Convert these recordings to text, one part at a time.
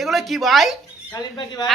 এগুলো কি ভাই?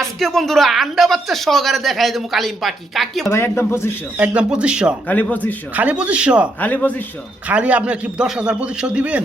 আজকে বন্ধুরা আন্ডা বাচ্চা সহকারে দেখাই দেবো কালিম পাখি। কাকি ভাই একদম পঁচিশশো একদম পঁচিশশো খালি পঁচিশশো খালি পঁচিশশো খালি পঁচিশশো খালি আপনার কি দশ হাজার পঁচিশশো দিবেন?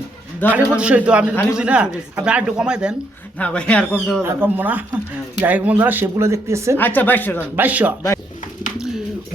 খালি পঁচিশশো তো আপনি তো বুঝি না। আপনি আর একটু কমাই দেন। না ভাই আর কম দেবো আর কমবো না। যাই হোক বন্ধুরা সেগুলো দেখতে এসছেন। আচ্ছা বাইশশো বাইশশো?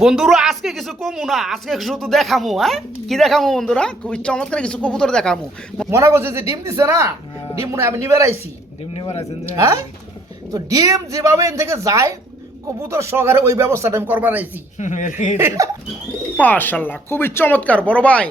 বন্ধুরা আজকে কিছু কমু না। আজকে শুধু দেখামু হ্যাঁ? কি দেখামু বন্ধুরা? খুবই চমৎকার কিছু কবুতর দেখামু। মনে করছে যে ডিম দিছে না? ডিম মনে হয় আমি নিবে রাইছি হ্যাঁ? তো ডিম যেভাবে এখান থেকে যায় কবুতর সহকারে ওই ব্যবস্থাটা আমি করবার আইছি। মাশাল্লাহ খুবই চমৎকার বড় ভাই।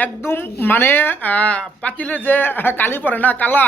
একদম মানে আহ, পাতিলের যে কালি পরে না কালা?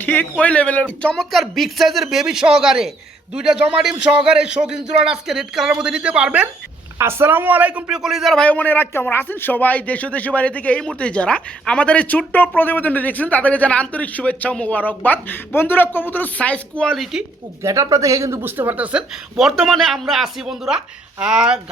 ঠিক ওই লেভেলের চমৎকার বিগ সাইজের বেবি সহকারে। দুইটা জমা ডিম সহকারে শৌখিন চূড়ার আজকে রেড কালারের মধ্যে নিতে পারবেন। আসসালামু আলাইকুম প্রিয় কলিজার ভাই বোনেরা, কেমন আছেন সবাই? দেশ ও দেশের বাইরে থেকে এই মুহূর্তে যারা আমাদের এই ছোট্ট প্রতিবেদনটি দেখছেন, তাদেরকে জানা আন্তরিক শুভেচ্ছা মোবারকবাদ। বন্ধুরা কবুতরের সাইজ কোয়ালিটি ও গেট আপটা দেখে কিন্তু বুঝতে পারতেছেন। বর্তমানে আমরা আছি বন্ধুরা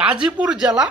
গাজীপুর জেলা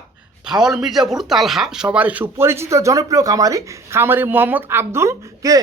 ফাওয়াল মির্জাপুর, তালহা, সবারই সুপরিচিত জনপ্রিয় খামারি খামারি মোহাম্মদ আব্দুল কে?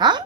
হ্যাঁ?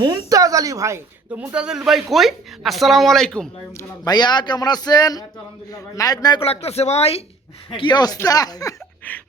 মুমতাজ। আলী ভাই। তো মুমতাজ আলী ভাই কই? আসসালামু আলাইকুম। ভাইয়া, কেমন আছেন? নায়ক নায়ক লাগতেছে ভাই। কি অবস্থা?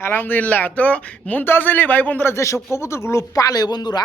আলহামদুলিল্লাহ। তো মুমতাজ আলী ভাই বন্ধুরা, যেসব কবুতরগুলো পালে বন্ধুরা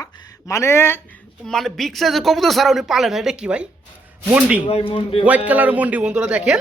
মানে মানে বিগ সাইজের কবুতর ছাড়া উনি পালে না, এটা কি ভাই? মন্ডি। হোয়াইট। কালারের মন্ডি বন্ধুরা দেখেন।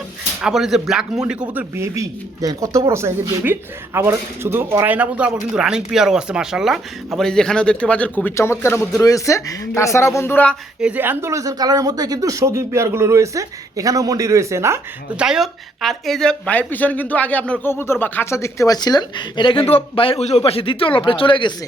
আবার এই যে ব্ল্যাক মন্ডি কবুতর বেবি দেখেন কত বড় সাইজের বেবি আবার শুধু অরাই না বন্ধু আবার কিন্তু রানিং পিয়ারও আছে মার্শাল্লাহ আবার এই যে এখানেও দেখতে পাচ্ছেন খুবই চমৎকারের মধ্যে রয়েছে। তাছাড়া বন্ধুরা এই যে অ্যান্ডোলজের কালারের মধ্যে কিন্তু শৌখিন পেয়ারগুলো রয়েছে। এখানেও মন্ডি রয়েছে না? তো যাই হোক আর এই যে ভাইয়ের পিছনে কিন্তু আগে আপনার কবুতর বা খাঁচা দেখতে পাচ্ছিলেন। এটা কিন্তু ভাইয়ের ওই যে ওই পাশে দ্বিতীয় লপটে চলে গেছে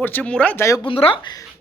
পশ্চিম মুড়া। যাই হোক বন্ধুরা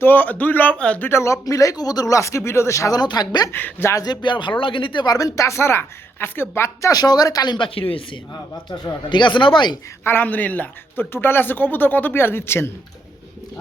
তো দুই লব আহ, দুইটা লব মিলেই কবুতরগুলো আজকে ভিডিওতে সাজানো থাকবে। যার যে পেয়ার ভালো লাগে নিতে পারবেন তাছাড়া আজকে বাচ্চা সহকারে কালিম পাখি রয়েছে। হ্যাঁ। ঠিক আছে না ভাই? আলহামদুলিল্লাহ। তো টোটাল আছে কবুতর কত পেয়ার দিচ্ছেন?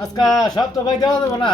আজকে সব তো ভাই দেওয়া দেবো না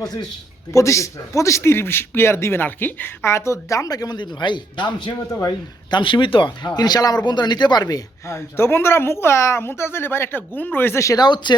পঁচিশ পঁচিশ পঁচিশ তিরিশ পেয়ার দিবেন আর কি। আর তো দামটা কেমন দিবেন ভাই? দাম সীমিত ভাই। দাম সীমিত? হ্যাঁ। ইনশাল্লাহ আমার বন্ধুরা নিতে পারবে। হ্যাঁ তো বন্ধুরা মুমতাজ আলী ভাইয়ের একটা গুণ রয়েছে সেটা হচ্ছে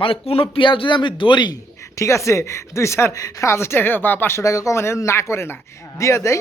মানে কোনো পেয়ার যদি আমি ধরি ঠিক আছে? দুই চার হাজার টাকা বা পাঁচশো টাকা কমানো না করে না। দিয়ে দেয়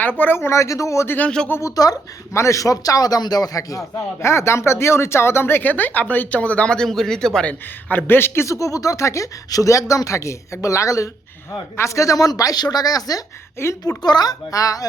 তারপরে ওনার কিন্তু অধিকাংশ কবুতর মানে সব চাওয়া দাম দেওয়া থাকে। হ্যাঁ। হ্যাঁ দামটা দিয়ে উনি চাওয়া দাম রেখে দেয়। আপনার ইচ্ছা মতো দামাদাম করে নিতে পারেন। আর বেশ কিছু কবুতর থাকে শুধু একদম থাকে। একবার লাগালে হ্যাঁ আজকে যেমন বাইশশো টাকায় আছে ইনপুট করা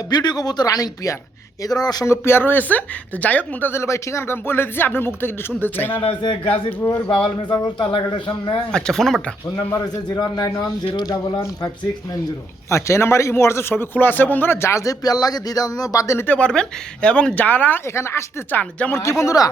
বিউটি কবুতর রানিং পিয়ার এই ধরনের সঙ্গে পেয়ার রয়েছে। তো যাই হোক মুমতাজুল ভাই ঠিকানাটা আমি বলে দিচ্ছি আপনি মুখ থেকে একটু শুনতে চাই। ঠিকানাটা হচ্ছে গাজীপুর বাওয়াল মেজাপুর তালাঘাটের সামনে। আচ্ছা ফোন নাম্বারটা? ফোন নাম্বার হচ্ছে zero nine one zero double one five six nine zero. আচ্ছা এই নাম্বারে ইমো হোয়াটসঅ্যাপ সবই খোলা আছে বন্ধুরা। যা যে পেয়ার লাগে দিদা বাদ দিয়ে নিতে পারবেন। এবং যারা এখানে আসতে চান যেমন কি বন্ধুরা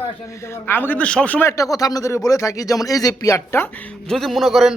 আমি কিন্তু সবসময় একটা কথা আপনাদেরকে বলে থাকি যেমন এই যে পেয়ারটা যদি মনে করেন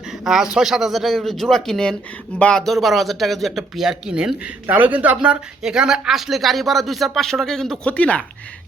ছয় সাত হাজার টাকা জোড়া কিনেন বা দশ বারো হাজার টাকা যদি একটা পেয়ার কিনেন তাহলে কিন্তু আপনার এখানে আসলে গাড়ি ভাড়া দুই চার পাঁচশো টাকা কিন্তু ক্ষতি না।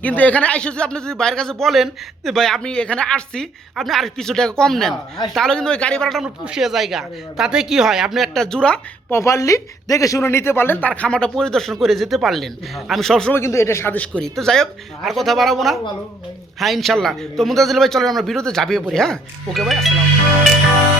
কিন্তু এখানে আইসে যদি আপনি যদি বাইরের কাছে বলেন যে ভাই আমি এখানে আসছি আপনি আর কিছু টাকা কম নেন। হ্যাঁ, তাহলে কিন্তু ওই গাড়ি ভাড়াটা আপনার পুষিয়ে জায়গা। তাতে কি হয়? আপনি একটা জোড়া প্রপারলি দেখে শুনে নিতে পারলেন তার খামাটা পরিদর্শন করে যেতে পারলেন। আমি সবসময় কিন্তু এটা সাজেশ করি। তো যাই হোক আর কথা বাড়াবো না। হ্যাঁ ইনশাল্লাহ। তো মুদাজিল ভাই চলেন আমরা বিরোধে ঝাঁপিয়ে পড়ি হ্যাঁ? ওকে ভাই আসসালাম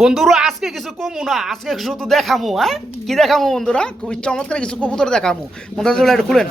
বন্ধুরা আজকে কিছু কমু না আজকে শুধু দেখামু হ্যাঁ? কি দেখামু বন্ধুরা? খুবই চমৎকার কিছু কবুতর দেখামু। ভাই এটা খুলেন।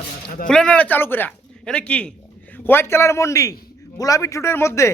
খুলেন না চালু করে এটা কি? হোয়াইট কালার মন্ডি গোলাপি চুটের মধ্যে।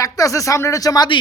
ডাক্তার আছে সামনে হচ্ছে মাদি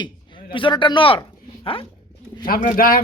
পিছনেটা নর হ্যাঁ?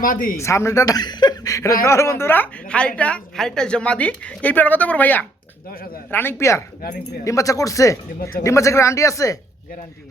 মাদি। সামনেটা এটা নর বন্ধুরা হচ্ছে মাদি। এই পেয়ার কত পড়ো ভাইয়া? Running pair. ডিম বাচ্চা করছে? ডিম বাচ্চা গ্যারান্টি আছে?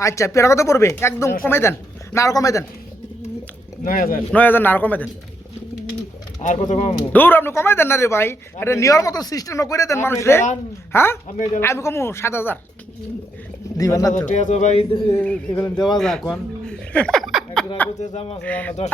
আচ্ছা পেয়ারা কত পড়বে? একদম কমে দেন। না আরও কমে দেন। নয় হাজার। নয় হাজার না আরও কমে দেন। আর কত কম দূর আপনি কমাই দেন না রে ভাই। এটা নেওয়ার মতো সিস্টেম করে দেন মানুষ রে। হ্যাঁ? আমি কমু সাত হাজার। দিবেন না তো। তো ভাই এগুলো দেওয়া যাক কোন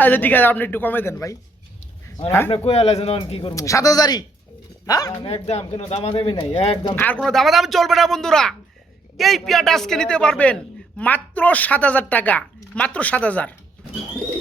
আচ্ছা ঠিক আছে আপনি একটু কমে দেন ভাই। আপনি কই আলাইছেন কি করব? সাত হাজারই। হ্যাঁ? একদম কোনো দামা দেবি নাই একদম। আর কোনো দামা দাম চলবে না বন্ধুরা। এই পিয়াটা আজকে নিতে পারবেন মাত্র সাত হাজার টাকা মাত্র সাত হাজার।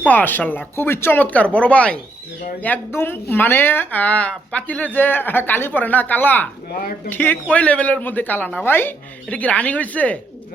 মাশাল্লাহ খুবই চমৎকার বড় ভাই। একদম মানে আহ, পাতিলের যে কালি পরে না কালা? ঠিক ওই লেভেলের মধ্যে কালা না ভাই? এটা কি রানিং হয়েছে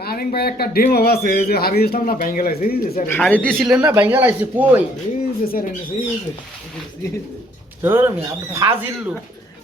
রানিং ভাই একটা ডিম আছে যে হারিয়ে ইসলাম না ভেঙে লাগছে এই যে স্যার হাড়ি দিছিলেন না বেঙ্গাল আইসি কই। ধর আমি ফাজিল লোক।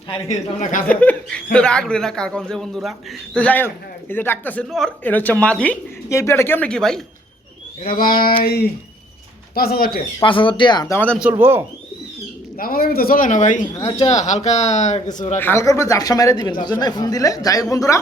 হারিয়ে না খাসা। রাগবে না কার কমছে বন্ধুরা। তো যাই হোক এই যে ডাক্তার নর এটা হচ্ছে মাদি। এই পেয়াটা কেমনে কি ভাই? এটা ভাই পাঁচ হাজার টাকা পাঁচ হাজার টাকা দামাদাম চলবো। দামাদামি তো চলে না ভাই আচ্ছা হালকা কিছু হালকা করে জাপসা মেরে দিবেন বুঝলেন না? ফোন দিলে যাই হোক বন্ধুরা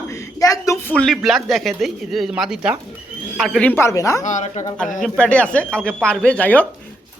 একদম ফুললি ব্ল্যাক দেখে দেই এই মাদিটা। আর একটা ডিম পারবে না? আর একটা ডিম প্যাডে আছে কালকে পারবে যাই হোক।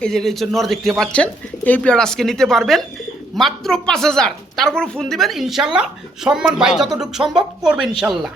এই যে এই নর দেখতে পাচ্ছেন এই পেয়ার আজকে নিতে পারবেন মাত্র পাঁচ হাজার। তারপরে ফোন দিবেন ইনশাল্লাহ। সম্মান ভাই। যতটুকু সম্ভব করবে ইনশাল্লাহ।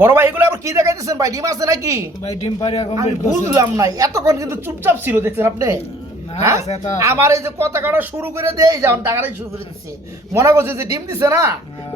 বড় ভাই এগুলো আবার কি দেখাইতেছেন ভাই? ডিম আছে নাকি? ভাই ডিম পারি এখন বুঝলাম নাই এতক্ষণ কিন্তু চুপচাপ ছিল দেখছেন আপনি? না, হ্যাঁ? আমার এই যে কথা কাটা শুরু করে দেয় যেমন টাকাটাই শুরু করে দিচ্ছে মনে করছে যে ডিম দিছে না।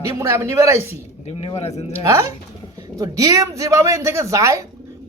ডিম মনে আমি নিবে রাইছি ডিম নিবার আছেন যে। হ্যাঁ? তো ডিম যেভাবে এন থেকে যায়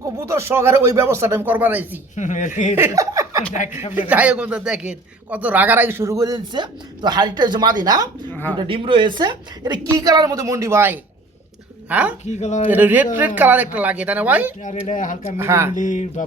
কবুতর সহকারে ওই ব্যবস্থাটা আমি করবার আইছি। যাই হোক দেখেন কত রাগারাগি শুরু করে দিচ্ছে তো হাড়িটা হচ্ছে মাদি না? হ্যাঁ। দুটো ডিম রয়েছে। এটা কি কালারের মধ্যে মন্ডি ভাই? হ্যাঁ? এটা রেড রেড কালার একটা লাগে তাই না ভাই? হ্যাঁ।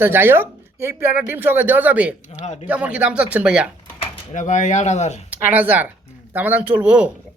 তো যাই হোক এই পেয়ারটা ডিম সহকারে দেওয়া যাবে? হ্যাঁ কেমন কি দাম চাচ্ছেন ভাইয়া? এটা ভাই আট হাজার। আট হাজার। দাম দাম চলবো?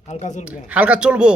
হালকা চলবে। হালকা চলবো।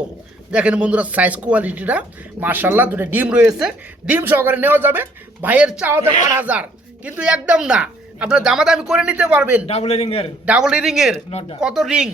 দেখেন বন্ধুরা সাইজ কোয়ালিটিটা মার্শাল্লাহ দুটো ডিম রয়েছে। ডিম সহকারে নেওয়া যাবে। ভাইয়ের চাওয়া দাম আট হাজার। কিন্তু একদম না। আপনার দামাদামি করে নিতে পারবেন। ডাবল রিং এর ডাবল রিং এর কত রিং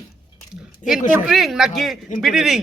ইনপুট রিং নাকি বিডি রিং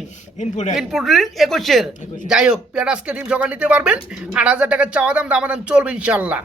ইনপুট রিং একুশের। যাই হোক পেয়ারাজকে ডিম সকাল নিতে পারবেন। আট হাজার টাকার চাওয়া দাম দামাদাম চলবে ইনশাল্লাহ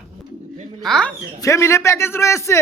হ্যাঁ? ফ্যামিলি প্যাকেজ রয়েছে।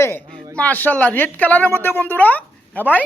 মার্শাল্লাহ রেড কালারের মধ্যে বন্ধুরা হ্যাঁ ভাই?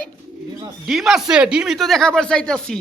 ডিম আছে ডিমই তো দেখাবার চাইতেছি।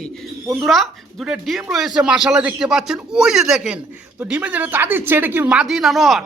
বন্ধুরা দুটো ডিম রয়েছে মাশাল্লাহ দেখতে পাচ্ছেন। ওই যে দেখেন তো ডিমে যেটা তা দিচ্ছে এটা কি মাদি না নর?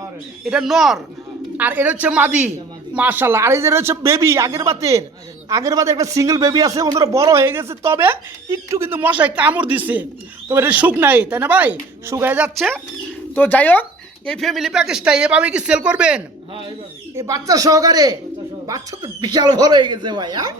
এটা নর। আর এটা হচ্ছে মাদি। মাশাল্লাহ আর এই যে হচ্ছে বেবি আগের বাতের আগের বাতে একটা সিঙ্গেল বেবি আছে বন্ধুরা বড় হয়ে গেছে তবে একটু কিন্তু মশায় কামড় দিছে। তবে এটা শুক নাই তাই না ভাই? শুকায় যাচ্ছে। তো যাই হোক এই ফ্যামিলি প্যাকেজটা এভাবে কি সেল করবেন? হ্যাঁ এই বাচ্চা সহকারে? বাচ্চা তো বিশাল বড় হয়ে গেছে ভাই হ্যাঁ?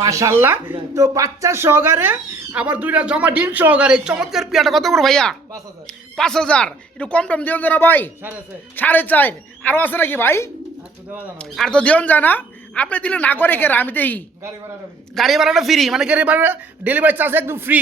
মাশাল্লাহ তো বাচ্চা সহকারে আবার দুইটা জমা ডিম সহকারে চমৎকার পিয়াটা কত বড় ভাইয়া? পাঁচ হাজার। একটু কম টম দিও না ভাই। সাড়ে চার। আরও আছে নাকি ভাই? আর তো দেওয়া জানা ভাই। আর তো দিওন যায় না। আপনি দিলে না করে কে আমি দেই। গাড়ি ভাড়াটা ফ্রি মানে গাড়ি ভাড়া ডেলিভারি চার্জ একদম ফ্রি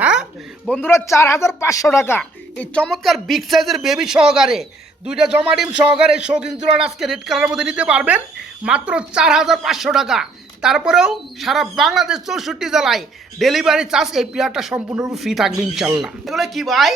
হ্যাঁ বন্ধুরা চার হাজার পাঁচশো টাকা। এই চমৎকার বিগ সাইজের বেবি সহকারে। দুইটা জমা ডিম সহকারে শৌখিন চূড়ার আজকে রেড কালারের মধ্যে নিতে পারবেন। মাত্র চার হাজার পাঁচশো টাকা। তারপরেও সারা বাংলাদেশ চৌষট্টি জেলায় ডেলিভারি চার্জ এই পিয়ারটা সম্পূর্ণরূপে ফ্রি থাকবে ইনশাল্লাহ। এগুলো কি ভাই?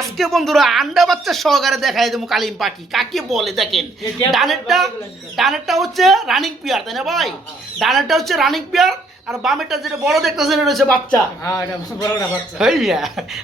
আজকে বন্ধুরা আন্ডা বাচ্চা সহকারে দেখাই দেবো কালিম পাখি। কাকে বলে দেখেন? ডানেরটা ডানেরটা হচ্ছে রানিং পিয়ার তাই না ভাই? ডানেরটা হচ্ছে রানিং পিয়ার আর বামেরটা যেটা বড় দেখতেছেন এটা হচ্ছে বাচ্চা। হ্যাঁ হইয়া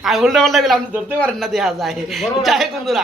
আমি উল্টা পাল্টা ধরতে পারেন না দেখা যায়। যাই বন্ধুরা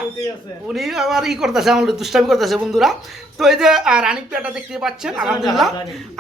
উনি আবার ই করতেছে আমার দুষ্টামি করতেছে বন্ধুরা। তো এই যে রানিং পিয়ারটা দেখতে পাচ্ছেন আলহামদুলিল্লাহ।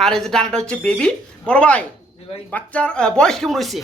আর এই যে ডানাটা হচ্ছে বেবি বড় ভাই বাচ্চার বয়স কেমন হয়েছে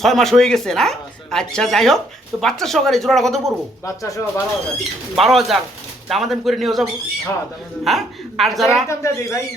ছয় মাস হয়ে গেছে। না? হ্যাঁ। আচ্ছা যাই হোক। তো বাচ্চা সহকারে জোড়াটা কত পড়ব? বাচ্চা সহ বারো হাজার। বারো হাজার। দামাদাম করে নিয়ে যাব? হ্যাঁ হ্যাঁ? আর যারা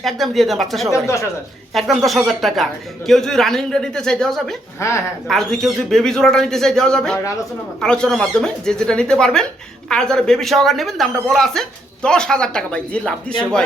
একদম দিয়ে দেন বাচ্চা সহকারে। একদম দশ হাজার। টাকা। কেউ যদি রানিংটা নিতে চাই দেওয়া যাবে? হ্যাঁ হ্যাঁ আর যদি কেউ যদি বেবি জোড়াটা নিতে চাই দেওয়া যাবে। আলোচনার মাধ্যমে। যে যেটা নিতে পারবেন। আর যারা বেবি সহকার নেবেন দামটা বলা আছে দশ হাজার টাকা ভাই। যে লাভ দিচ্ছে ভাই।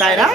তাই না?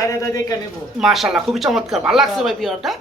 মাশাল্লাহ খুবই চমৎকার। ভালো লাগছে ভাই পিওরটা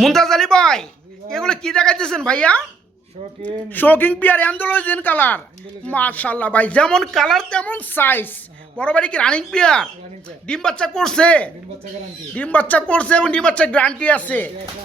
মুমতাজ আলী ভাই এগুলো কি দেখাইতেছেন ভাইয়া? শোকিং পিয়ার অ্যান্ডোলজিন কালার। মাশাল্লাহ ভাই যেমন কালার তেমন সাইজ বড় বাড়ি কি রানিং পিয়ার। ডিম বাচ্চা করছে। ডিম বাচ্চা করছে এবং ডিম বাচ্চা গ্যারান্টি আছে।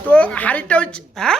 তো হাড়িটা হচ্ছে হ্যাঁ?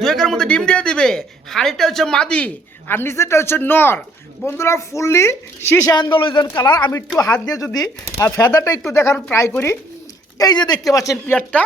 দু একের মধ্যে ডিম দিয়ে দিবে। হাড়িটা হচ্ছে মাদি আর নিচেরটা হচ্ছে নর। বন্ধুরা ফুললি শীষ অ্যান্ডোলজিন কালার। আমি একটু হাত দিয়ে যদি ফেদারটা একটু দেখানোর ট্রাই করি। এই যে দেখতে পাচ্ছেন পিয়ারটা।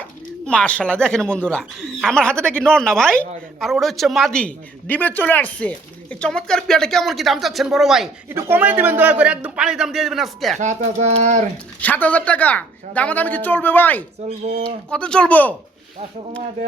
মার্শাল্লাহ দেখেন বন্ধুরা। আমার হাতেটা কি নর না ভাই? আর ওটা হচ্ছে মাদি। ডিমে চলে আসছে। এই চমৎকার পিয়াটা কেমন কি দাম চাচ্ছেন বড় ভাই? একটু কমাই দেবেন দয়া করে একদম পানির দাম দিয়ে দেবেন আজকে। সাত হাজার। সাত হাজার টাকা। দামাদামি কি চলবে ভাই? চলবো। কত চলবো?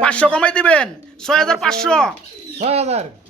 পাঁচশো কমা কমাই দিবেন। ছয় হাজার পাঁচশো।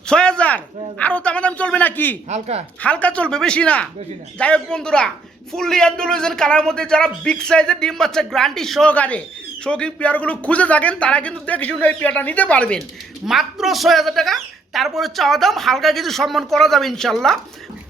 ছয় হাজার। আরও দামাদাম চলবে নাকি? হালকা। হালকা চলবে বেশি না। বেশি না। যাই হোক বন্ধুরা ফুললি অ্যান্ডোলজেন কালার মধ্যে যারা বিগ সাইজের ডিম বাচ্চা গ্রান্টি সহকারে শৌখিন পেয়ারগুলো খুঁজে থাকেন তারা কিন্তু দেখে শুনে এই পেয়ারটা নিতে পারবেন। মাত্র ছয় হাজার টাকা তারপরে চাওয়া দাম হালকা কিছু সম্মান করা যাবে ইনশাল্লাহ।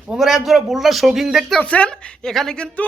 বন্ধুরা একজোড়া বোল্ডার শৌখিন দেখতে পাচ্ছেন এখানে কিন্তু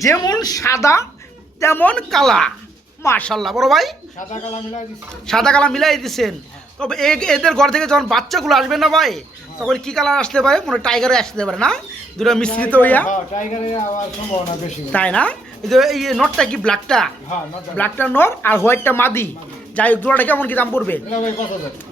যেমন সাদা তেমন কালা। মাশাল্লাহ বড় ভাই। সাদা কালা মিলাই দিচ্ছি সাদা কালা মিলাই দিছেন তবে এ- এদের ঘর থেকে যখন বাচ্চাগুলো আসবে না ভাই তখন কি কালার আসতে পারে মনে টাইগারে আসতে পারে না? দুটো মিশ্রিত হইয়া হ্যাঁ, টাইগারের সম্ভাবনা বেশি। তাই না? এই নটটা কি ব্ল্যাকটা? হ্যাঁ নট ব্ল্যাকটা নর আর হোয়াইটটা মাদি। যাই হোক জোড়াটা কেমন কি দাম পড়বে?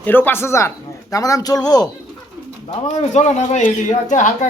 এরও পাঁচ হাজার। দাম দাম চলবো আচ্ছা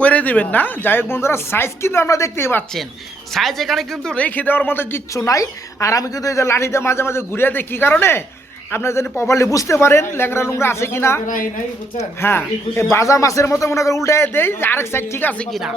করে দিবেন না। যাই হোক বন্ধুরা সাইজ কিন্তু আপনারা দেখতেই পাচ্ছেন। সাইজ এখানে কিন্তু রেখে দেওয়ার মতো কিচ্ছু নাই। আর আমি কিন্তু এই যে লাঠিতে মাঝে মাঝে ঘুরিয়ে দিই কী কারণে? আপনারা যেন প্রপারলি বুঝতে পারেন ল্যাংরা লুংরা আছে কি না নাই নাই বুঝছেন হ্যাঁ বাজা মাছের মতো মনে করে উল্টায় দেই যে আরেক সাইড ঠিক আছে কি না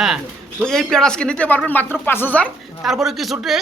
হ্যাঁ তো এই পেয়ার আজকে নিতে পারবেন মাত্র পাঁচ হাজার। তারপরে কিছুতে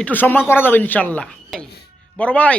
একটু সম্মান করা যাবে ইনশাল্লাহ। বড় ভাই।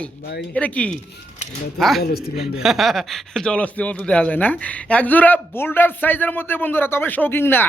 এটা কি? হ্যাঁ? জলস্তির মতো দেখা যায় না। একজোড়া বোল্ডার সাইজের মধ্যে বন্ধুরা তবে শৌকিং না।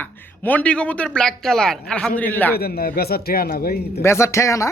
মন্ডি কবুতর ব্ল্যাক কালার আলহামদুলিল্লাহ। বেচার ঠেয়া না ভাই বেচার ঠেকা না।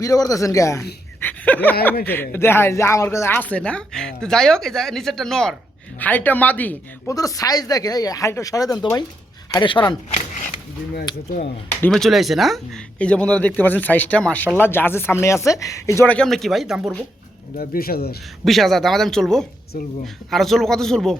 বিরো করতেছেন রে। দেখায় যে আমার কাছে আছে না? হ্যাঁ। তো যাই হোক যে নিচেরটা নর হাড়িটা মাদি বন্ধুরা সাইজ দেখে হাড়িটা সরে দেন তো ভাই হাড়িটা সরান। ডিমে চলে আসছে না? এই যে বন্ধুরা দেখতে পাচ্ছেন সাইজটা মার্শাল্লাহ জাহাজের সামনে আছে। এই জোড়া কেমন কি ভাই দাম পড়ব? বিশ হাজার। বিশ হাজার দাম দাম চলবো? চলবো। আরও চলবো কত চলবো?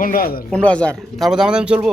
পনেরো হাজার। পনেরো হাজার তারপর দাম দাম চলবো?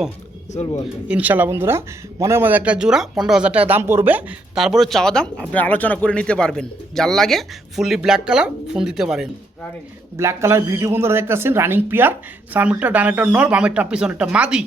চলবো ইনশাল্লাহ বন্ধুরা মনের মধ্যে একটা জোড়া পনেরো হাজার টাকা দাম পড়বে। তারপরে চাওয়া দাম আপনি আলোচনা করে নিতে পারবেন। যার লাগে ফুললি ব্ল্যাক কালার ফোন দিতে পারেন। ব্ল্যাক কালার ভিডিও বন্ধুরা দেখতেছেন রানিং পিয়ার সামনেরটা ডানেরটা নর বামেরটা পিছনেরটা মাদি।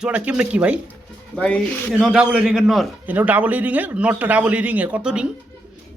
জোড়া কেমনে কি ভাই? ভাই এনো ডাবল রিং এর নর। এটাও ডাবল ইরিংয়ের নটটা ডাবল ইরিংয়ের কত রিং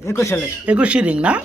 একুশ সালে একুশি রিং না?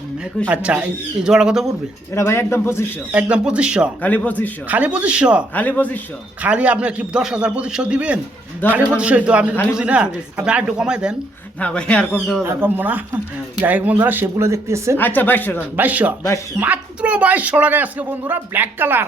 আচ্ছা এই- জোড়া কত পড়বে? এটা ভাই একদম পঁচিশশো। একদম পঁচিশশো? খালি পঁচিশশো। খালি পঁচিশশো? খালি পঁচিশশো। খালি আপনি কি দশ হাজার পঁচিশশো দিবেন? খালি পঁচিশশো তো আপনি বুঝি না। আপনি আর একটু কমাই দেন। না ভাই আর কম দেবো আর কম না। যাই হোক বন্ধুরা সেগুলো দেখতে এসছেন। আচ্ছা বাইশশো টাকা। বাইশশো? মাত্র বাইশশো টাকায় আজকে বন্ধুরা ব্ল্যাক কালার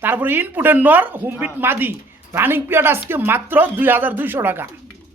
তারপরে ইনপুটের নর হুমবিট মাদি। রানিং পিরিয়ড আজকে মাত্র দুই হাজার দুইশো টাকা।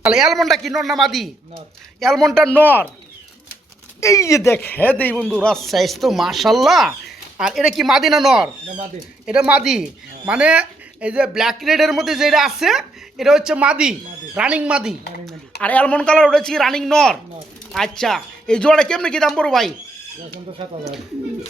তাহলে অ্যালমন্ডটা কি? নর না মাদি? অ্যালমন্ডটা নর। এই যে দেখ হ্যাঁ দেই বন্ধুরা সাইজ তো মাশাল্লাহ। আর এটা কি মাদি না নর? এটা মাদি। মানে এই যে ব্ল্যাক রেডের মধ্যে যেটা আছে এটা হচ্ছে মাদি রানিং মাদি। আর অ্যালমন্ড কালার ওটা হচ্ছে রানিং নর। আচ্ছা এই জোড়াটা কেমনি কি দাম পড়ো ভাই?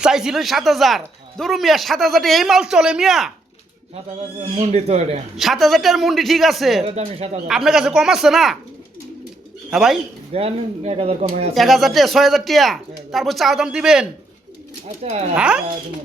চাইছিল সাত হাজার। ধরু মিয়া সাত হাজার এই মাল চলে মিয়া। সাত হাজার মুন্ডি তো সাত হাজার টাকার মুন্ডি ঠিক আছে। আপনার কাছে কম আছে না? হ্যাঁ ভাই? এক হাজার টাকা ছয় হাজার টাকা তারপর চা দাম দিবেন। আচ্ছা হ্যাঁ?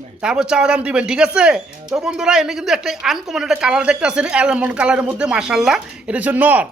নাই। তারপর চা দাম দিবেন ঠিক আছে? তো বন্ধুরা এনে কিন্তু একটা আনকমন একটা কালার দেখতে আছেন অ্যালমন্ড কালারের মধ্যে মাসাল্লাহ এটা হচ্ছে নর।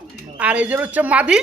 আর এই যে হচ্ছে মাদি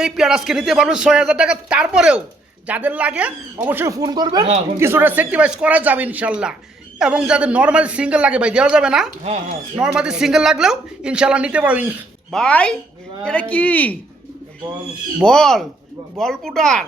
এই পেয়ার আজকে নিতে পারবেন ছয় হাজার টাকা। তারপরেও যাদের লাগে অবশ্যই ফোন করবেন। হ্যাঁ, কিছুটা সেক্টিভাইজ করা যাবে ইনশাল্লাহ এবং যাদের নর্মালি সিঙ্গেল লাগে ভাই দেওয়া যাবে না? হ্যাঁ হ্যাঁ। নর্মালি সিঙ্গেল লাগলেও ইনশাল্লাহ নিতে পারবেন। ভাই এটা কি? বল। বল। বল পুটার।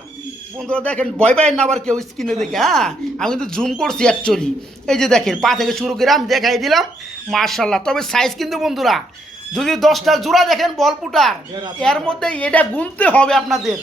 বন্ধুরা দেখেন ভয় পাই না আবার কেউ স্ক্রিনে দেখে হ্যাঁ? আমি কিন্তু জুম করছি অ্যাকচুয়ালি এই যে দেখেন পা থেকে শুরু করে আমি দেখাই দিলাম। মার্শাল্লাহ তবে সাইজ কিন্তু বন্ধুরা যদি দশটা জোড়া দেখেন বল পুটার এর মধ্যে এটা গুনতে হবে আপনাদের।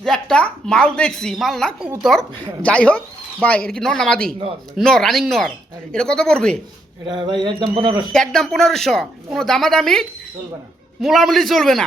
যে একটা মাল দেখছি মাল না কবুতর। যাই হোক ভাই এটা কি নর না মাদি। নর রানিং নর এটা কত পড়বে? একদম পনেরোশো। একদম পনেরোশো। কোনো দামাদামি চলবে না। মোলামুলি চলবে না।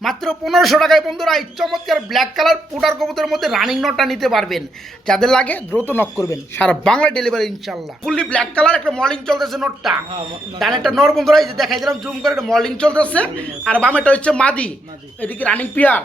মাত্র পনেরোশো টাকায় বন্ধুরা এই চমৎকার ব্ল্যাক কালার পুটার কবুতরের মধ্যে রানিং নটটা নিতে পারবেন। যাদের লাগে দ্রুত নক করবেন। সারা বাংলা ডেলিভারি ইনশাল্লাহ ফুললি ব্ল্যাক কালার একটা মর্নিং চলতেছে নটটা হ্যাঁ, ডান একটা নর বন্ধুরা এই যে দেখাই দিলাম জুম করে একটা মর্নিং চলতেছে। আর বামেটা হচ্ছে মাদি। এদিকে রানিং পিয়ার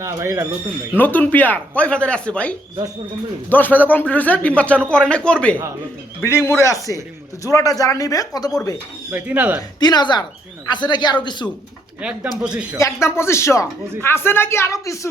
না ভাই এটা নতুন ভাই। নতুন পিয়ার কয় ফেদারে আছে ভাই? দশ কমপ্লিট ফেদার কমপ্লিট হয়েছে ডিম বাচ্চানো করে নাই করবে। হ্যাঁ ব্রিডিং মোড়ে আছে। তো জোড়াটা যারা নিবে কত পড়বে? ভাই তিন হাজার। তিন হাজার। আছে নাকি আরও কিছু? একদম পঁচিশশো একদম পঁচিশশো পঁচিশশো। আছে নাকি আরও কিছু?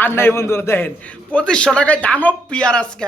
আর নাই আর বন্ধুরা দেখেন পঁচিশশো টাকায় দানব পিয়ার আজকে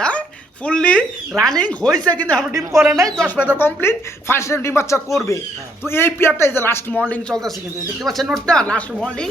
ফুললি রানিং হয়েছে কিন্তু এখন ডিম করে নাই দশ কমপ্লিট ফার্স্ট টাইম ডিম বাচ্চা করবে। তো এই পিয়ারটা এই যে লাস্ট মর্নিং চলতেছে কিন্তু দেখতে পাচ্ছেন নোটটা? লাস্ট মর্নিং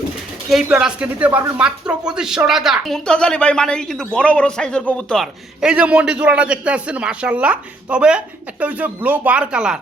এই পিয়ার আজকে নিতে পারবেন মাত্র পঁচিশশো টাকা। মুমতাজ আলী ভাই মানে এই কিন্তু বড় বড় সাইজের কবুতর। এই যে মন্ডি জোড়াটা দেখতে পাচ্ছেন মার্শাল্লাহ তবে একটা হচ্ছে ব্লো বার কালার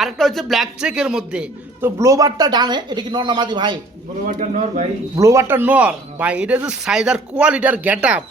আরেকটা হচ্ছে ব্ল্যাক চেকের মধ্যে। তো ব্লোবারটা ডানে এটা কি নর্নামাদি ভাই? ব্লোবারটা নর ভাই। ব্লোবারটা নর। ভাই এটা যে সাইজ আর কোয়ালিটি আর গেট আপ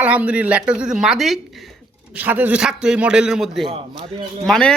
আলহামদুলিল্লাহ একটা যদি মাদিক সাথে যদি থাকতো এই মডেলের মধ্যে। হ্যাঁ, মানে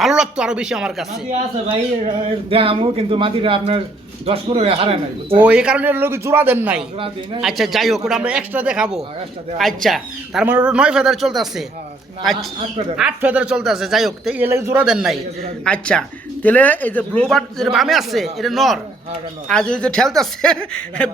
ভালো লাগতো আরও বেশি আমার কাছে। আছে ভাই কিন্তু মাদিটা আপনার দশ করে হারে নাই ও এই কারণে লোক জোড়া দেন নাই। আচ্ছা যাই হোক ওটা আমরা এক্সট্রা দেখাবো। হ্যাঁ, দেখাবো। আচ্ছা তার মানে ওটা নয় ফেদার চলতেছে। হ্যাঁ, না, আচ্ছা আট ফেদার। ফেদার চলতেছে যাই হোক তো এর লাগে জোড়া দেন নাই। আচ্ছা তাহলে এই যে ব্লু বার্ড যেটা বামে আছে এটা নর। হ্যাঁ, আর এই যে ঠেলতেছে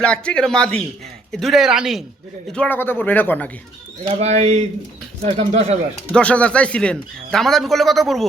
ব্ল্যাক চিক এটা মাদি। এই দুইটাই রানিং এই জোড়াটা কত পড়বে এটা কর নাকি এটা ভাই দশ হাজার। দশ হাজার চাইছিলেন। দামাদামি করলে কত পড়ব?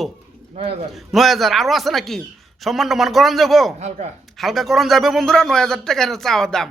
নয় হাজার। নয় হাজার। আরও আছে নাকি? সম্মান টম্মান করান যাব? হালকা। হালকা করণ যাবে বন্ধুরা নয় হাজার টাকা এটা চাওয়ার দাম।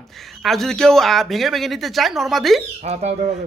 আর যদি কেউ ভেঙে ভেঙে নিতে চায় নর্মাদি হ্যাঁ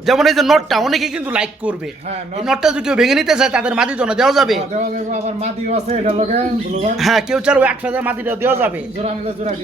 যেমন এই যে নটটা অনেকে কিন্তু লাইক করবে। হ্যাঁ, এই নটটা যদি কেউ ভেঙে নিতে চায় তাদের মাটির জন্য দেওয়া যাবে। হ্যাঁ, হ্যাঁ কেউ চার ওই আট হাজার মাটিটা দেওয়া যাবে।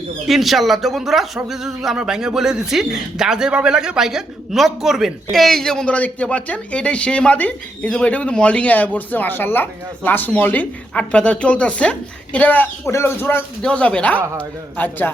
পারবে। ইনশাল্লাহ তো বন্ধুরা সব কিছু আমরা ব্যাঙে বলে দিচ্ছি যা যেভাবে লাগে বাইকে নক করবেন। এই যে বন্ধুরা দেখতে পাচ্ছেন এটাই সেই মাদি। এই যে এটা কিন্তু মল্ডিং এ বসছে মার্শাল্লাহ লাস্ট মল্ডিং আট ফেদার চলতেছে। এটা ওটা লোক জোড়া দেওয়া যাবে না। হ্যাঁ, হ্যাঁ, আচ্ছা।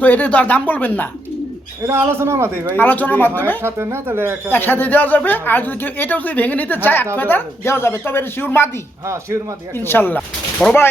তো এটা তো আর দাম বলবেন না? এটা আলোচনার মাধ্যমে ভাই। আলোচনার মাধ্যমে? একসাথে না তাহলে একসাথে। দেওয়া যাবে। আর যদি কেউ এটাও যদি ভেঙে নিতে চায় হ্যাঁ, এক ফেদার দেওয়া যাবে। তবে এটা শিওর মাদি। হ্যাঁ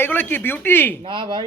এগুলো কি বিউটি না ভাই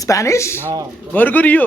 স্প্যানিশ হ্যাঁ। গরগুরিও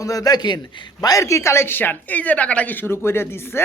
বন্ধুরা দেখেন। বাইরের কি কালেকশন এই যে টাকাটাকি শুরু করে দিচ্ছে?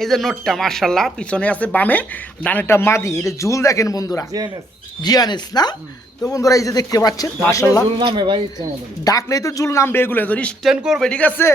এই যে নোটটা মাশাল্লাহ পিছনে আছে বামে ডানেরটা মাদি। এটা ঝুল দেখেন বন্ধুরা। জিএনএস জিয়ানেস না? তো বন্ধুরা এই যে দেখতে পাচ্ছেন ডাকলেই তো ঝুল নামবে এগুলো তো স্ট্যান্ড করবে ঠিক আছে?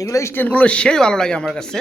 এগুলো স্ট্যান্ডগুলো সেই ভালো লাগে আমার কাছে।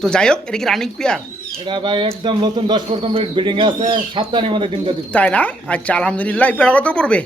তো যাই হোক এটা কি রানিং পেয়ার এটা ভাই একদম নতুন দশ ফোর কমপ্লিট বিল্ডিং আছে সপ্তাহের মধ্যে ডিমটা তাই না? আচ্ছা আলহামদুলিল্লাহ এই পেয়ারা কত পড়বে?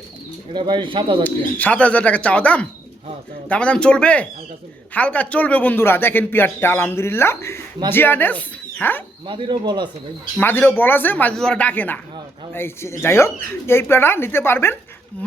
এটা ভাই সাত হাজার টাকা। সাত হাজার টাকা চাওয়া দাম? হ্যাঁ দাম। দাম চলবে? হালকা চলবে। বন্ধুরা দেখেন পিয়ারটা আলহামদুলিল্লাহ। জিয়ানেস হ্যাঁ? মাদিরও বল আছে ভাই। মাদিরও বল আছে মাদি ধরা ডাকে না। হ্যাঁ এই যাই হোক এই পেড়া নিতে পারবেন।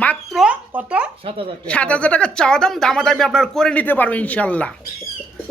মাত্র কত? সাত হাজার টাকা। সাত হাজার টাকা চাওয়া দাম দামাদামি আপনার করে নিতে পারবেন ইনশাল্লাহ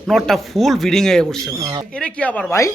নটটা ফুল ফিডিং হয়ে পড়ছে হ্যাঁ। এটা কি আবার ভাই?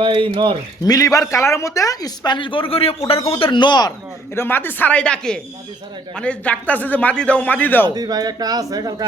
ভাই নর। মিলিবার কালারের মধ্যে স্প্যানিশ গরগরীয় পোটার কবুতর নর। এটা মাদি সারাই ডাকে। মানে ডাকতেছে যে মাদি দাও মাদি দাও। মাদি ভাই একটা আছে কালকে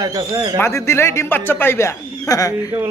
মাদি দিলেই ডিম বাচ্চা পাইবে।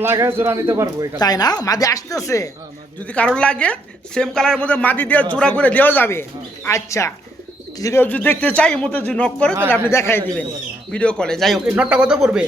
লাগায় জোড়া নিতে পারব তাই না? মাদি আসতেছে। হ্যাঁ, যদি কারোর লাগে সেম কালারের মধ্যে মাদি দিয়ে জোড়া করে দেওয়া যাবে। আচ্ছা। যদি যদি দেখতে চাই মধ্যে যদি নক করে, তাহলে আপনি দেখাই দিবেন। ভিডিও কলে যাই হোক নটটা কত পড়বে?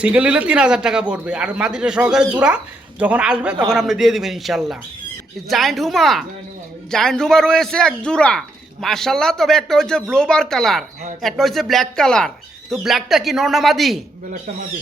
সিঙ্গেল নিলে তিন হাজার টাকা পড়বে। আর মাদিটা সহকারে জোড়া, যখন আসবে, তখন আপনি দিয়ে দিবেন, ইনশাল্লাহ। জায়েন্ট হুমা জায়েন্ট হুমা রয়েছে এক জোড়া। মার্শাল্লাহ তবে একটা হচ্ছে ব্লোবার কালার একটা হচ্ছে ব্ল্যাক কালার তো ব্ল্যাকটা কি নর না মাদি?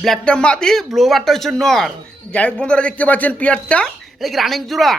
ব্ল্যাকটা মাদি ব্লোবারটা হচ্ছে নর। যাই হোক, বন্ধুরা, দেখতে পাচ্ছেন পিয়ারটা এটা কি রানিং জোড়া?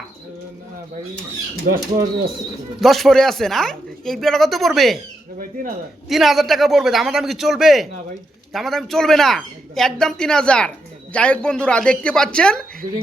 দশ পরে আছে না এই পিয়ারটা কত পড়বে? তিন হাজার। টাকা পড়বে দামাদামি কি চলবে? ভাই। দামাদামি চলবে না একদম তিন হাজার। যাই হোক বন্ধুরা দেখতে পাচ্ছেন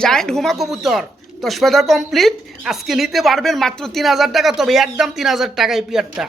জায়েন্ট হুমা কবুতর। দশ পেদার কমপ্লিট আজকে নিতে পারবেন মাত্র তিন হাজার টাকা তবে একদম তিন হাজার টাকা এই পিয়ারটা।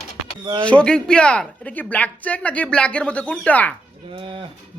শোকিং পিয়ার এটা কি ব্ল্যাক চেক নাকি ব্ল্যাকের মধ্যে কোনটা?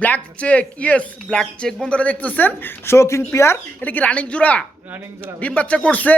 Black check yes black check বন্ধুরা দেখতেছেন শোকিং পিয়ার এটা কি রানিং জোড়া? রানিং জোড়া ডিম বাচ্চা করছে?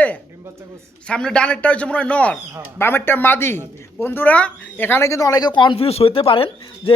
সামনে ডানেরটা হচ্ছে মনে হয় নর হ্যাঁ। বামেরটা মাদি। বন্ধুরা এখানে কিন্তু অনেকে কনফিউজ হতে পারেন যে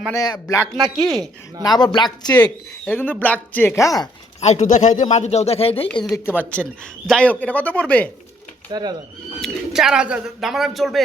মানে ব্ল্যাক না। কি না আবার ব্ল্যাক চেক এটা কিন্তু ব্ল্যাক চেক হ্যাঁ? আর একটু দেখাই দিই মাদিটাও দেখাই দিই এই যে দেখতে পাচ্ছেন। যাই হোক এটা কত পড়বে? চার হাজার। দামাদাম চলবে?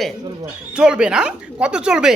চলবে। না? কত চলবে?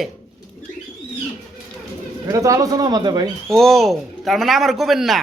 এটা তো আলোচনা ভাই। ও তার মানে আমার কবেন না।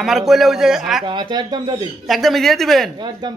আমার কইলে ওই যে আচ্ছা একদম দাদি একদম দিয়ে দিবেন?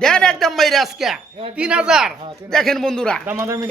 দেন একদম মাইরে আজকে। তিন হাজার। হ্যাঁ, তিন হাজার। দেখেন বন্ধুরা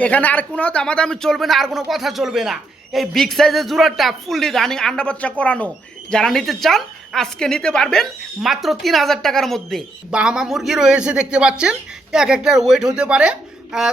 এখানে আর কোনো দামাদামি চলবে না আর কোনো কথা চলবে না। এই বিগ সাইজের জুরাটা ফুললি রানিং আন্ডা বাচ্চা করানো। যারা নিতে চান আজকে নিতে পারবেন মাত্র তিন হাজার টাকার মধ্যে। বাহামা মুরগি রয়েছে দেখতে পাচ্ছেন? এক একটার ওয়েট হতে পারে।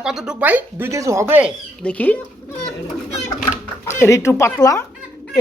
কতটুক ভাই? দুই কেজি হবে? দেখি। একটু পাতলা।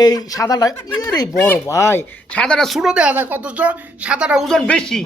এই সাদাটা এরে বড় ভাই সাদাটা ছোটো দেওয়া যায় কতচ সাদাটা ওজন বেশি।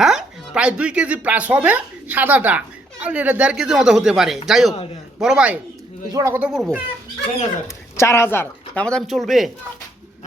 হ্যাঁ? প্রায় দুই কেজি প্লাস হবে সাদাটা। আর এটা দেড় কেজি মতো হতে পারে। যাই হোক বড় ভাই জোড়া কত করব চার হাজার। চার হাজার। দাম দাম চলবে?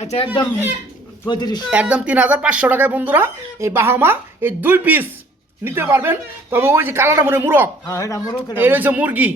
আচ্ছা একদম একদম তিন হাজার পাঁচশো টাকায় বন্ধুরা এই বাহামা এই দুই পিস নিতে পারবেন। তবে ওই যে কালারটা মনে হয় মুরগ। হ্যাঁ মোরগ এই রয়েছে মুরগি।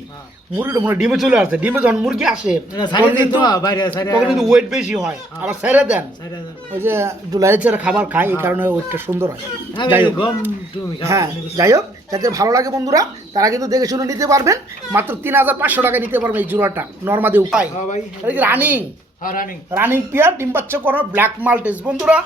মুরগিটা মনে ডিমে চলে আসছে ডিমে যখন মুরগি আসে তখন কিন্তু ওয়েট বেশি হয়। আবার ছেড়ে দেন। ওই যে খাবার খায় এই কারণে ওয়েটটা সুন্দর হয়। হ্যাঁ যাই হোক। হ্যাঁ যাই হোক যাতে ভালো লাগে বন্ধুরা তারা কিন্তু দেখে শুনে নিতে পারবেন। মাত্র তিন হাজার পাঁচশো টাকা নিতে পারবেন এই জোড়াটা। নর্মাদি উপায়। হ্যাঁ হ্যাঁ রানিং। রানিং পেয়ার ডিম বাচ্চা করার ব্ল্যাক মাল্টেস বন্ধুরা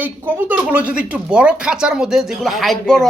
এই কবুতরগুলো যদি একটু বড় খাঁচার মধ্যে যেগুলো হাইট বড়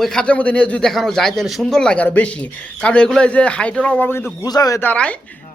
ওই খাঁচার মধ্যে নিয়ে যদি দেখানো যায় তাহলে সুন্দর লাগে আরও বেশি। কারণ এগুলো এই যে হাইটের অভাবে কিন্তু গুজা হয়ে দাঁড়ায়।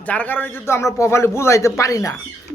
যার কারণে কিন্তু আমরা প্রপারলি বুঝাইতে পারি না।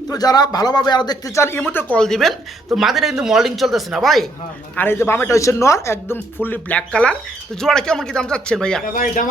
তো যারা ভালোভাবে আরও দেখতে চান এই মধ্যে কল দিবেন। তো মাদের কিন্তু মল্ডিং চলতেছে না ভাই। আর এই যে বামেটা হচ্ছে নর একদম ফুললি ব্ল্যাক কালার তো জোড়াটা কেমন কি দাম চাচ্ছেন ভাইয়া? দাম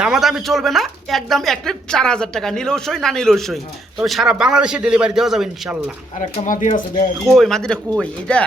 দামাদামি চলবে না একদম এক প্লেট চার হাজার টাকা। নিলেও সই না নিলেও সই। তবে সারা বাংলাদেশে ডেলিভারি দেওয়া যাবে ইনশাল্লাহ আর একটা মাদি আছে কই মাদিটা কই? এটা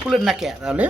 ফুলের না কে তাহলে?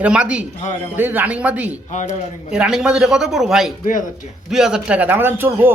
এটা মাদি? হ্যাঁ, এটা মাদি। রানিং মাদি? হ্যাঁ এটা এই রানিং মাদিটা কত পড়ো ভাই? দুই হাজার টাকা। দুই হাজার টাকা। দামাদাম চলবো?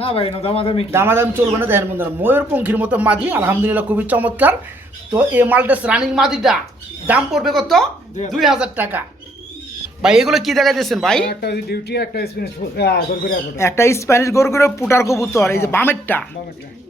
না ভাই না দামাদামি দামাদাম চলবে না দেখেন বন্ধুরা ময়ূরপঙ্খীর মতো মাদি আলহামদুলিল্লাহ খুবই চমৎকার। তো এই মালটা রানিং মাদিটা দাম পড়বে কত? দুই হাজার। টাকা। ভাই এগুলো কি দেখা দিয়েছেন ভাই? একটা ডিউটি একটা স্প্যানিশ গরু করে পুটার কবুতর এই যে বামেরটা।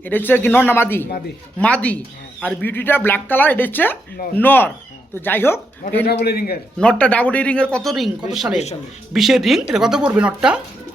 এটা হচ্ছে কি নর না মাদি? মাদি। মাদি। আর বিউটিটা ব্ল্যাক কালার এটা হচ্ছে নর। তো যাই হোক নটটা ডাবল রিং এর কত রিং কত সালে বিশের রিং এটা কত পড়বে নটটা?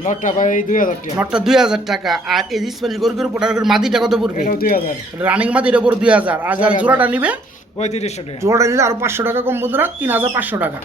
নটা ভাই দুই হাজার টাকা। নটটা দুই হাজার টাকা। আর এই স্প্যানিশ গরু গরু পোটার মাদিটা কত পড়বে? দুই হাজার। রানিং মাদি এটা পড়বে দুই হাজার। আর যারা জোড়াটা নিবে পঁয়ত্রিশশো জোড়াটা নিলে আরও পাঁচশো টাকা কম বন্ধুরা তিন হাজার পাঁচশো টাকা।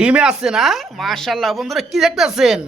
ডিম আছে না? মাশাল্লাহ বন্ধুরা কি দেখতেছেন?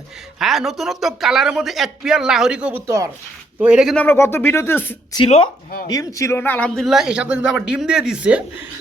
হ্যাঁ নতুনত্ব কালারের মধ্যে এক পেয়ার লাহরি কবুতর। তো এটা কিন্তু আমরা গত ভিডিওতে ছিল হ্যাঁ। ডিম ছিল না আলহামদুলিল্লাহ। এর সাথে কিন্তু আবার ডিম দিয়ে দিছে।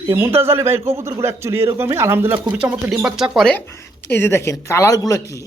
এই মুমতাজ আলী ভাইয়ের কবুতরগুলো অ্যাকচুয়ালি এরকমই আলহামদুলিল্লাহ খুবই চমৎকার ডিম বাচ্চা করে। এই যে দেখেন কালারগুলো কি?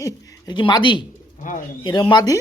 এটা কি মাদি? হ্যাঁ। এটা মাদি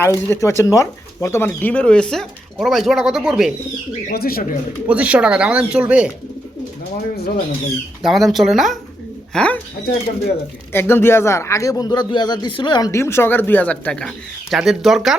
আর ওই যে দেখতে পাচ্ছেন নর। বর্তমানে ডিমে রয়েছে। বড় ভাই জোড়া কত পড়বে? পঁচিশশো টাকা। পঁচিশশো টাকা। দামাদাম চলবে? দামাদামি চলে না? হ্যাঁ? একদম দুই হাজার। আগে বন্ধুরা দুই হাজার দিচ্ছিল এখন ডিম সহকারে দুই হাজার টাকা। যাদের দরকার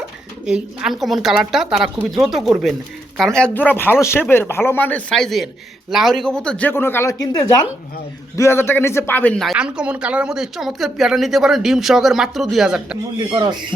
এই আনকমন কালারটা তারা খুবই দ্রুত করবেন। কারণ এক জোড়া ভালো শেপের ভালো মানের সাইজের লাহরি কবুতর যে কোনো কালার কিনতে যান হ্যাঁ দুই হাজার টাকা নিচে পাবেন না। আনকমন কালারের মধ্যে চমৎকার পেয়াটা নিতে পারেন ডিম সহকারে মাত্র দুই হাজার টাকা।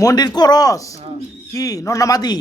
মন্ডির করস। কি? নন্না মাদি?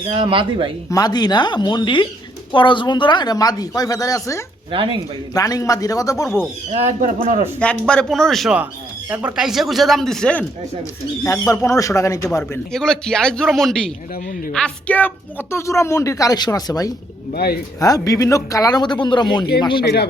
এটা মাদি ভাই। মাদি না? মন্ডি? করস বন্ধুরা এটা মাদি। কয় ফেদারে আছে? রানিং ভাই কত পড়ব? একবার পনেরোশো। একবারে পনেরোশো? একবার কাইসে কুইসে দাম দিচ্ছেন একবার পনেরোশো টাকা নিতে পারবেন। এগুলো কি? আরেক জোড়া মন্ডি? আজকে কত জোড়া মন্ডির কালেকশন আছে ভাই? ভাই হ্যাঁ বিভিন্ন কালারের মধ্যে বন্ধুরা মন্ডি এই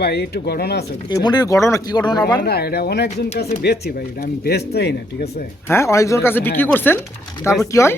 ভাই একটু ঘটনা আছে এই মন্ডির ঘটনা কি ঘটনা আবার? না এটা অনেকজন কাছে বেচছি ভাই আমি বেচতেই না ঠিক আছে? হ্যাঁ অনেকজন কাছে বিক্রি করছেন তারপর কি হয়?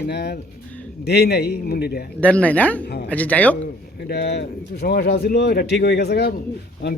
দেই নাই মন্দিরটা দেন নাই না? হ্যাঁ। আচ্ছা যাই হোক। এটা একটু সমস্যা ছিল এটা ঠিক হয়ে গেছে গা।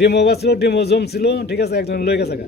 ডিমো বাছিল ডিমো জমছিল ঠিক আছে একজন লই গেছে গা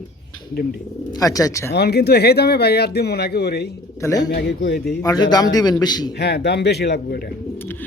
ডিমটি। আচ্ছা আচ্ছা। এখন কিন্তু সেই দামে ভাই আর দিব নাকি ওরেই তাহলে? আমি আগে কয়ে দিই আর দাম দিবেন বেশি? হ্যাঁ দাম বেশি লাগবে এটা।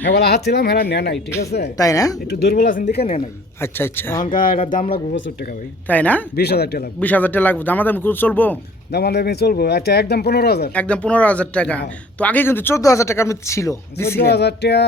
হ্যাঁ বলা হাত ছিলাম হ্যাঁ নেয় নাই ঠিক আছে? তাই না? একটু দুর্বল আছেন দিকে নেয় নাই। আচ্ছা আচ্ছা। এখনকার এটার দাম লাগবে প্রচুর টাকা ভাই। তাই না? বিশ হাজার টাকা লাগবে। বিশ হাজার টাকা লাগবে। দামাদামি করে চলবো? দাম আমি চলবো। আচ্ছা একদম পনেরো হাজার। একদম পনেরো হাজার টাকা। হ্যাঁ। তো আগে কিন্তু চোদ্দ হাজার টাকার মধ্যে ছিল চোদ্দ হাজার টাকা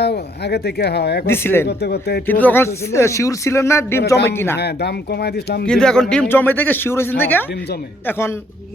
আগে থেকে হয় দিছিলেন। করতে করতে কিন্তু তখন শিউর ছিলেন না ডিম জমে কিনা। হ্যাঁ দাম কমাই দিছিলাম কিন্তু এখন ডিম জমে থেকে শিউর হয়েছেন থেকে হ্যাঁ, ডিম জমে। এখন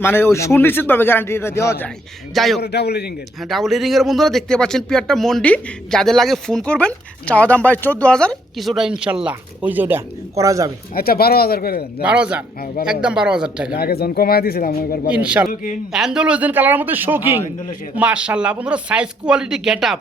মানে ওই সুনিশ্চিত ভাবে গ্যারান্টিটা দেওয়া যায়। যাই হোক। ডাবল রিঙ্গের হ্যাঁ ডাবল রিং এর বন্ধুরা দেখতে পাচ্ছেন পিয়ারটা মন্ডি। যাদের লাগে ফোন করবেন। চাওয়া দাম ভাই চোদ্দ হাজার কিছুটা ইনশাল্লাহ। ওই যে ওটা করা যাবে। আচ্ছা বারো হাজার করে দেন বারো হাজার। হ্যাঁ, একদম বারো হাজার টাকা। আগে জন হাজার। ইনশাল্লাহ। অ্যান্ডোলোজেন কালার মধ্যে শোকিং হ্যাঁ, মার্শাল্লাহ বন্ধুরা সাইজ কোয়ালিটি গেট আপ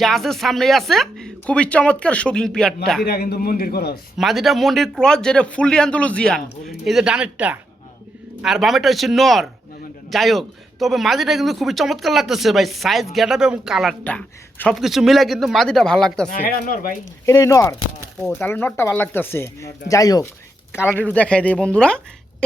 যা আছে সামনেই আছে খুবই চমৎকার শোকিং পিয়ারটা। কিন্তু মন্দির করাস মাদিটা যেটা ফুললি অ্যান্ডোলোজিয়ান এই যে ডানেরটা। আর বামেটা হচ্ছে নর। যাই হোক তবে মাদিটা কিন্তু খুবই চমৎকার লাগতেছে ভাই সাইজ গেট আপ এবং কালারটা সব কিছু মিলে কিন্তু মাদিটা ভালো লাগতেছে। হ্যাঁ নর ভাই। এটাই নর। ও তাহলে নটটা ভালো লাগতেছে। যাই হোক কালারটা একটু দেখাই দেয় বন্ধুরা।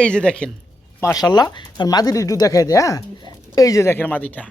এই যে দেখেন মার্শাল্লাহ আর মাদির একটু দেখাই দেয় হ্যাঁ? এই যে দেখেন মাদিটা।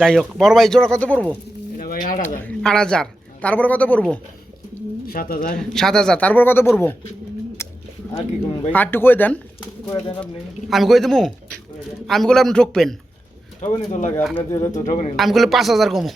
যাই হোক বড় ভাই জোড়া কত পড়ব? আট হাজার। তারপরে কত পড়ব? সাত হাজার। তারপর কত পড়ব? আর কি কমে ভাই? আর একটু কয়ে দেন আমি কয়ে দেবো? আমি বলে আপনি ঠকবেন। আমি বলে পাঁচ হাজার কমো।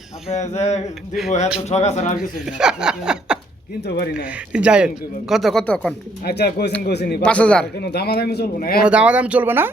হ্যাঁ কিনতে পারি না। যাই কত কত কন আচ্ছা কোয়েছেন কোয়েছেন পাঁচ হাজার। কোনো দামাদামি চলবো না কোনো দামা চলবে না।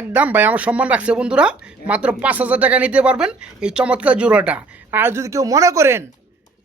একদম ভাই আমার সম্মান রাখছে বন্ধুরা। মাত্র পাঁচ হাজার টাকা নিতে পারবেন এই চমৎকার জোড়াটা। আর যদি কেউ মনে করেন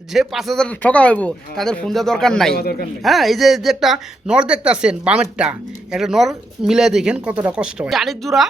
যে পাঁচ হাজার ঠকা হইব তাদের ফোন দেওয়ার দরকার নাই। হ্যাঁ এই যে একটা নর দেখতেছেন বামেরটা একটা নর মিলাই দেখেন কতটা কষ্ট হয়। আরেক জোড়া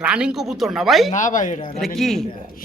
রানিং কবুতর না ভাই? না ভাই এটা এটা কি?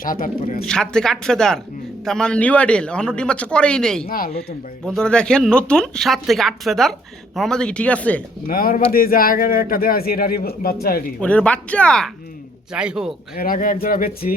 সাত আট সাত থেকে আট ফেদার। তার মানে নিউ আইডেল অন্য ডিম বাচ্চা করেই নেই। বন্ধুরা দেখেন নতুন সাত থেকে আট ফেদার নর্মাল কি ঠিক আছে? যে আগের একটা দেওয়া আছে এটারই বাচ্চা এটি। ওদের বাচ্চা? যাই হোক। এর আগে এক জোড়া বেচছি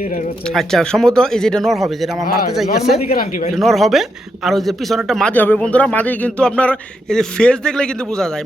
আচ্ছা সম্ভবত এই যেটা নর হবে যেটা আমার হ্যাঁ, মারতে নর হবে আর ওই যে পিছনেরটা মাদি হবে বন্ধুরা। মাদি কিন্তু আপনার এই যে ফেস দেখলে কিন্তু বোঝা যায়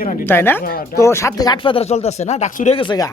গ্যারান্টি তাই না? তো সাত থেকে আট ফেদার চলতেছে না? ডাক চুরে গেছে গা?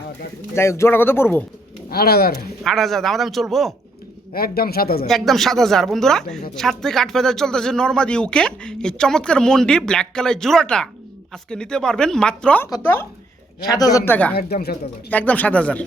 যাই হোক জোড়া কত পড়ব? আট হাজার। আট হাজার দাম দাম চলবো? একদম সাত হাজার। একদম সাত হাজার। বন্ধুরা সাত থেকে আট ফেদার চলতেছে নর্মাদি ইউকে এই চমৎকার মন্ডি ব্ল্যাক কালার জোড়াটা আজকে নিতে পারবেন মাত্র কত? সাত হাজার টাকা। একদম সাত হাজার। একদম সাত হাজার।